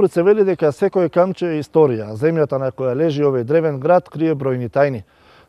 За Охрид се вели дека секој камче е историја, земјата на која лежи овој древен град крие бројни тајни.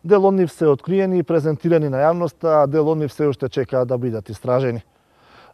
Дел од нив се откриени и презентирани на јавноста, а дел од нив се уште чекаат да бидат истражени.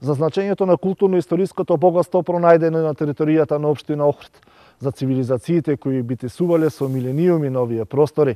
За значењето на културно-историското богатство пронајдено на територијата на општина Охрид, за цивилизациите кои битесувале со милениуми на овие простори,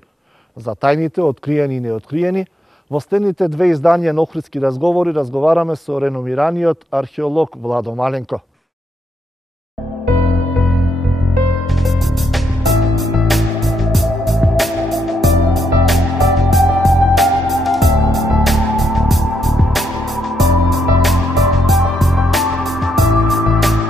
за тајните откриени и неоткриени, во стените две изданија на Охридски разговори разговараме со реномираниот археолог Владо Маленко.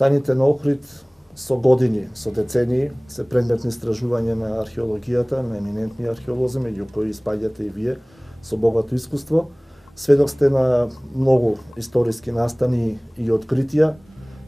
Таните на Охрид со години, со децении, се предмет на истражување на археологијата, на еминентни археолози, меѓу кои спаѓате и вие, со богато искуство. Сведок сте на многу историски настани и откритија.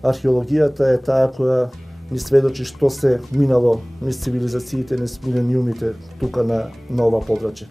Археологијата е таа која ни сведочи што се минало низ цивилизациите, низ милениумите тука на, на ова подраче.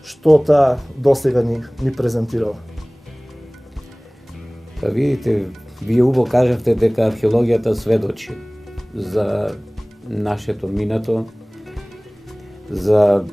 Што таа досега ни, ни презентирала? Па видите, Вие убо кажавте дека археологијата сведочи за нашето минато, за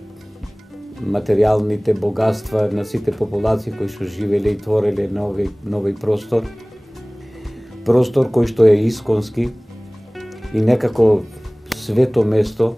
материјалните богатства на сите популации кои што живеле и твореле на овој, на овој простор. Простор кој што е исконски и некако свето место,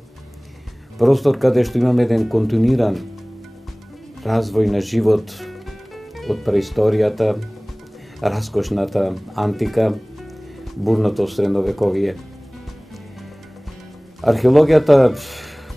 простор каде што имаме еден континуиран развој на живот од преисторијата, раскошната антика, бурното средновековие. Археологијата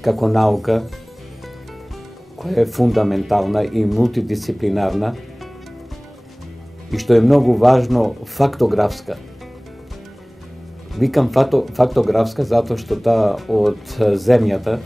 како наука, која е фундаментална и мултидисциплинарна, и што е многу важно, фактографска. Викам фактографска затоа што таа од земјата,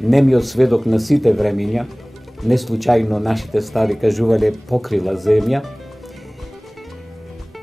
немиот сведок на сите времиња, не случајно нашите стари кажувале покрила земја,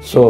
со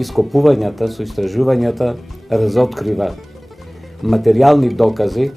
ископувањата, со истражувањата разоткрива материјални докази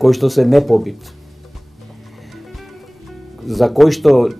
кои што се непобит, за кои што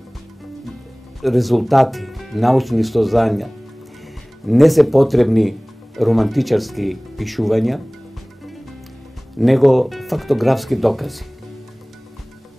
резултати, научни стозања не се потребни романтичарски пишувања, него фактографски докази.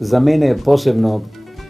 За мене е посебно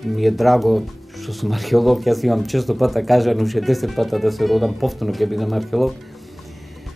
ми е драго што сум археолог, јас имам често пата кажано уште 10 пата да се родам, повторно ќе бидам археолог,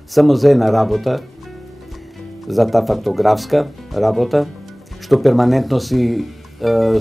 само за една работа, за таа фактографска работа, што перманентно си е,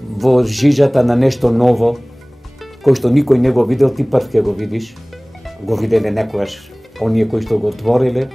во жижата на нешто ново, кој што никој не го видел, ти прв ќе го видиш. Го виделе некојаш оние кои што го отвориле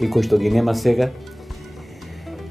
и кои што ги нема сега.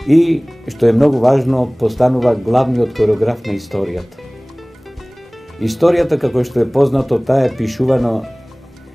И, што е многу важно, постанува главниот хореограф на историјата. Историјата, како што е познато, таа е пишувана,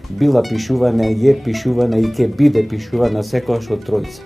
била пишувана, е пишувана и ќе биде пишувана секојаш од тројца.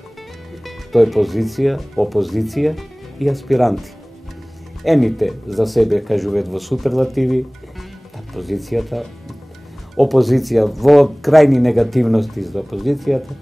Тоа е позиција, опозиција и аспиранти. Ените за себе кажуваат во суперлативи, та позицијата, опозиција во крајни негативности за опозицијата,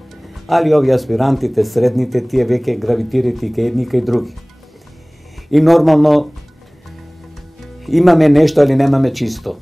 али овие аспирантите, средните, тие веќе гравитираат и кај едни и кај други. И нормално имаме нешто, али немаме чисто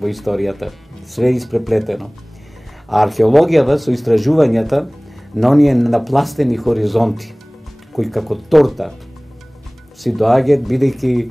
во историјата. Све испреплетено. А археологијава со истражувањата на оние напластени хоризонти, кои како торта си доаѓаат, бидејќи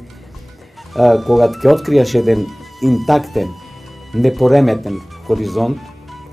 кога ќе откриеш еден интактен, непореметен хоризонт,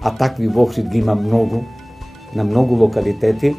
а такви во ги има многу, на многу локалитети,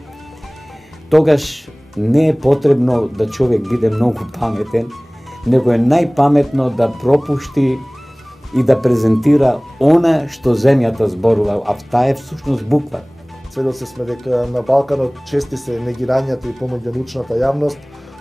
тогаш не е потребно да човек биде многу паметен, него е најпаметно да пропушти и да презентира она што земјата зборува, а таа е всушност буква. Сведоци сме дека на Балканот чести се негирањата и помеѓу научната јавност,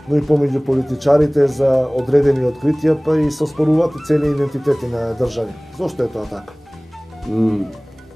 но и помеѓу политичарите за одредени откритија, па и со споруваат цели идентитети на држави. Зошто е тоа така?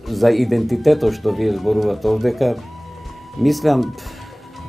за идентитетот што вие зборувате овдека, Мислам,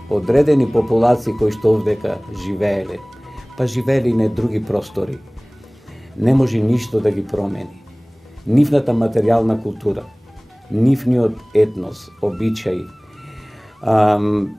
одредени популации кои што овдека живееле, па живели на други простори, не може ништо да ги промени. Нивната материјална култура, нивниот етнос, обичаи, ам,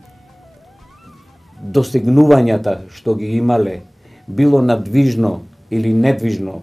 достигнувањата што ги имале, било надвижно или недвижно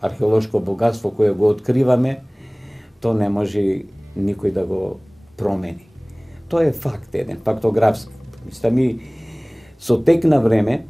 археолошко богатство кое го откриваме, то не може никој да го промени. Тоа е факт еден, фактографски. Мисля ми, со тек на време,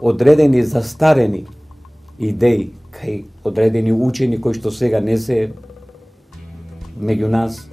одредени застарени идеи кај одредени учени кои што сега не се меѓу нас,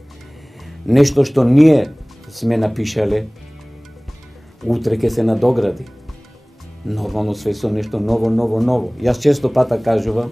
нешто што ние сме напишале, утре ќе се надогради. Нормално све со нешто ново, ново, ново. Јас често пата кажувам,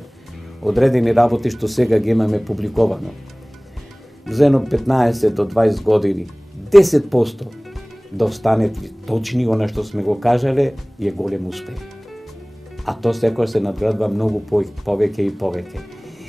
одредени работи што сега ги имаме публиковано. За 15 до 20 години, 10% да останат точни она што сме го кажале, е голем успех. А то секој се надградва многу повеќе и повеќе.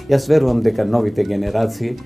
Јас верувам дека новите генерации,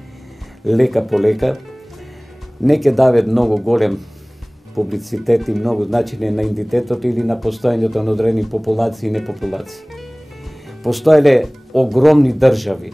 лека по лека, не ќе дават многу голем публицитет и многу значење на идентитетот или на постојањето на одредени популации и непопулации. Постоеле огромни држави,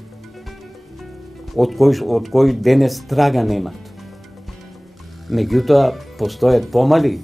од кои, од кои денес трага нема. Меѓутоа, постојат помали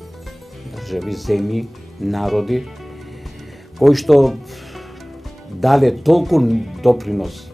држави, земји, народи, кои што дале толку допринос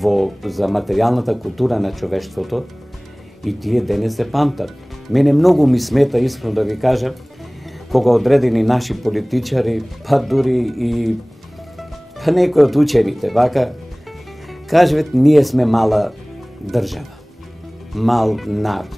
во за материјалната култура на човештвото и тие денес се памтат. Мене многу ми смета, искрено да ви кажам, кога одредени наши политичари, па дури и па некои од учените, вака, кажват, ние сме мала држава, мал народ.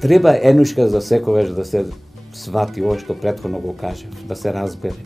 Треба енушка за секогаш да се свати ова што претходно го кажав, да се разбере.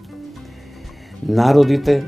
Народите,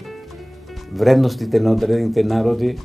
вредностите на одредените народи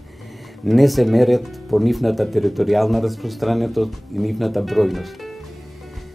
не се мерят по нивната територијална распространетост и нивната бројност.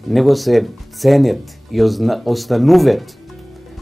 Него се ценет и остануват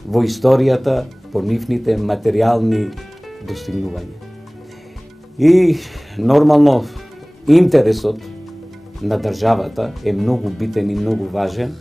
во историјата по нивните материјални достигнувања. И нормално интересот на државата е многу битен и многу важен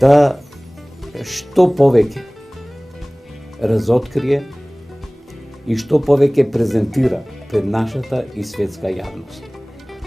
да што повеќе разоткрие и што повеќе презентира пред нашата и светска јавност.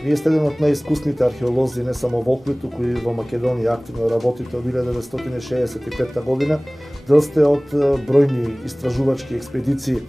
Вие сте еден од најискусните археолози не само во Охрид, туку и во Македонија активно работите од 1965 година. Дел сте од бројни истражувачки експедиции.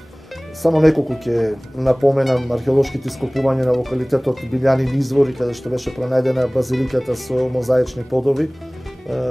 Само неколку ќе напоменам археолошките ископувања на локалитетот Билјанин извори, каде што беше пронајдена базиликата со мозаични подови.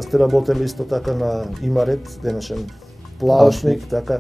Сте работели исто така на Имарет, денешен плаошник, така.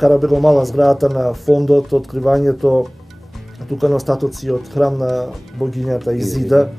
Карабеломала зградата на фондот, откривањето тука на остатоци од храм на богињата Изида,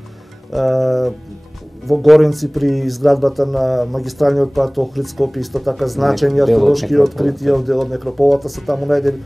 во Горенци при изградбата на магистралниот пат Охрид Скопје исто така значени археолошки откритија од делот некрополата се таму најдени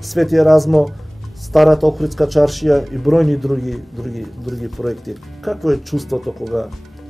Свети Еразмо, старата Охридска чаршија и бројни други други други проекти. Какво е чувството кога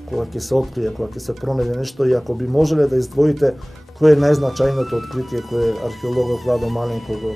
кога ќе се открие, кога ќе се пронајде нешто и ако би можеле да издвоите Кој е најзначајното откритие кое археологот Владо Маленко го,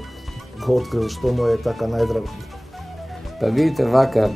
го открил, што му е така најдраго? Па видите вака,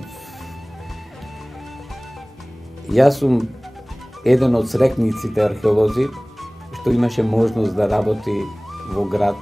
јас сум еден од срекниците археолози што имаше можност да работи во град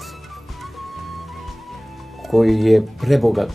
кој е пребогат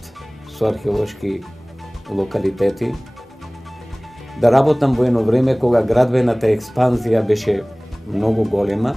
со археолошки локалитети, да работам во едно време кога градбената експанзија беше многу голема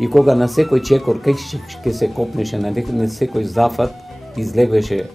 И кога на секој чекор кај ќе се копнеше на на секој зафат излегвеше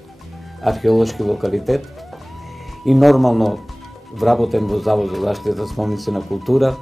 археолошки локалитет. И нормално вработен во Завод за заштита спомници на култура,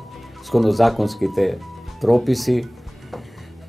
сконо законските прописи,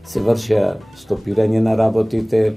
се вршеа стопирање на работите,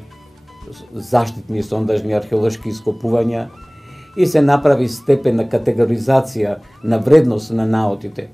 заштитни сондажни археолошки ископувања и се направи степен на категоризација на вредност на наотите.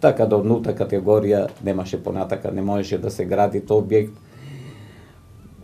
Така до нута категорија немаше понатака, не можеше да се гради тој објект.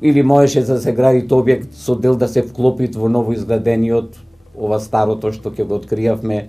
Или можеше да се гради тој објект со дел да се вклопи во ново изградениот ова старото што ќе го откријавме,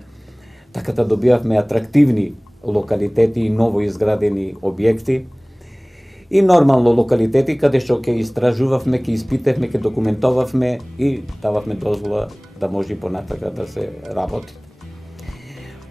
така да добивавме атрактивни локалитети и ново изградени објекти. и нормално локалитети каде што ќе истражувавме, ќе испитевме, ќе документовавме и дававме дозвола да може и понатака да се работи.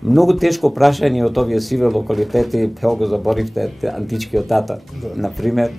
Многу тешко прашање од овие сиве локалитети, пео го заборивте античкиот тата, да. на пример.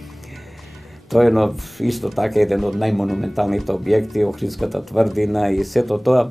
Тоа е едно, исто така еден од најмонументалните објекти, Охридската тврдина и сето тоа.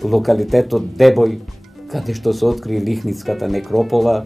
Локалитетот Дебој, каде што се откри Лихницката некропола,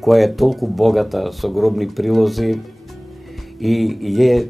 која е толку богата со гробни прилози и е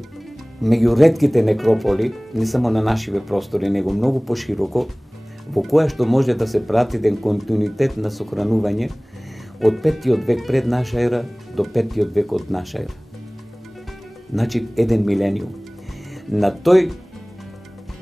меѓу редките некрополи, не само на нашиве простори, него многу пошироко, во која што може да се прати ден континуитет на сохранување од петиот век пред наша ера до петиот век од наша ера. Значи, еден милениум. На тој,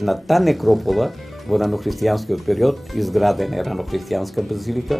на та некропола, во ранохристијанскиот период, изградена е ранохристијанска базилика,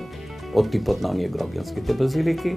од типот на оние гробјанските базилики.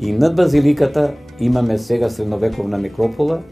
И над базиликата имаме сега средновековна некропола,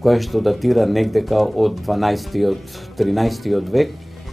која што датира негдека од 12-тиот, 13-тиот век,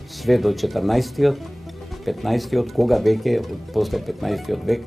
све до 14-тиот, 15-тиот, кога веќе после 15-тиот век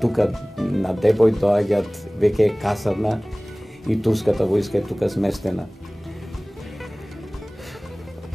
тука на Дебој доаѓаат веќе касарна и турската војска е тука сместена.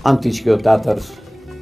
Античкиот татар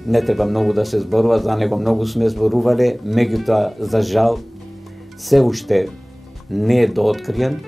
не треба многу да се зборува, за него многу сме зборувале, меѓутоа, за жал, се уште не е дооткриен.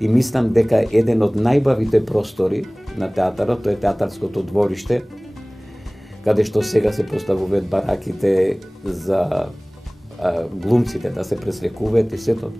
И мислам дека еден од најбавите простори на театарот, тоа е театарското двориште, каде што сега се поставуваат бараките за а, глумците да се пресрекуваат и сето,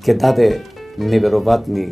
ќе даде неверојатни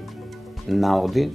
наоди,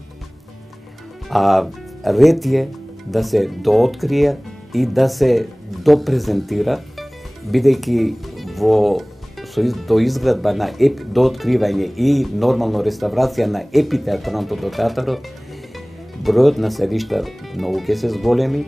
а ред е да се дооткрие и да се допрезентира, бидејќи во со до изградба на еп, до откривање и нормално реставрација на епитеатралното до театарот, бројот на седишта многу ќе се зголеми,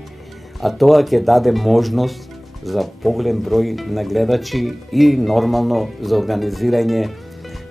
а тоа ќе даде можност за поголем број на гледачи и нормално за организирање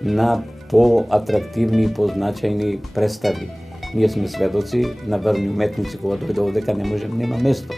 на поатрактивни и позначајни представи ние сме сведоци на верни уметници кога дојде дека не може нема место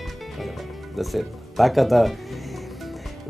да се така да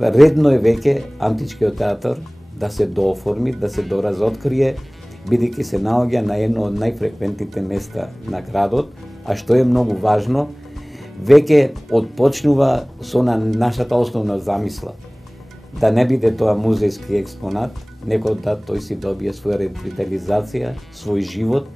редно е веќе античкиот театар да се дооформи, да се доразоткрие, бидејќи се наоѓа на едно од најфреквентните места на градот, а што е многу важно, веќе отпочнува со на нашата основна замисла. Да не биде тоа музејски експонат, него да тој си добие своја ревитализација, свој живот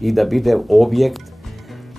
и да биде објект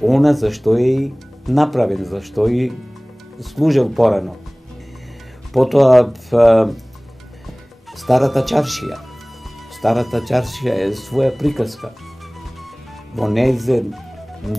она за што е и направен, за што и служел порано. Потоа старата чаршија. Старата чаршија е своја приказка. Во нејзе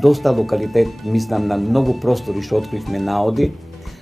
доста локалитет, мислам на многу простори што откривме наоди,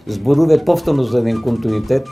зборуве повторно за еден континуитет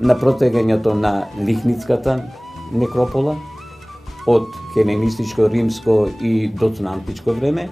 на протегањето на Лихницката некропола, од хеленистичко, римско и доцнантичко време,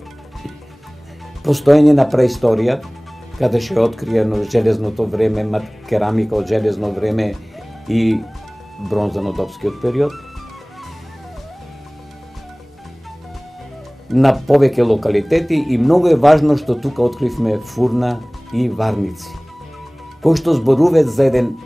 постоење на преисторија, каде ше откриено железното време, керамика од железно време и бронзанодопскиот период. На повеќе локалитети и многу е важно што тука откривме фурна и варници, кои што зборуваат за еден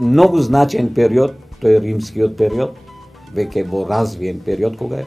многу значаен период, тој е римскиот период, веќе во развиен период кога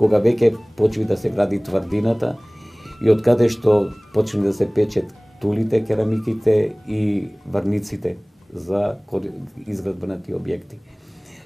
кога веќе почви да се гради тврдината и од каде што почни да се печат тулите, керамиките и варниците за изградба на тие објекти.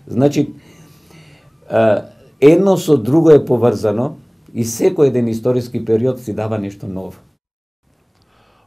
Значи, едно со друго е поврзано и секој еден историски период си дава нешто ново.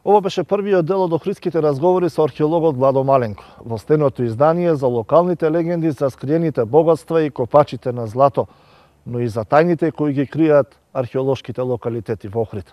Ова беше првиот дел од охридските разговори со археологот Владо Маленко. Во стеното издание за локалните легенди за скриените богатства и копачите на злато, но и за тајните кои ги кријат археолошките локалитети во Охрид.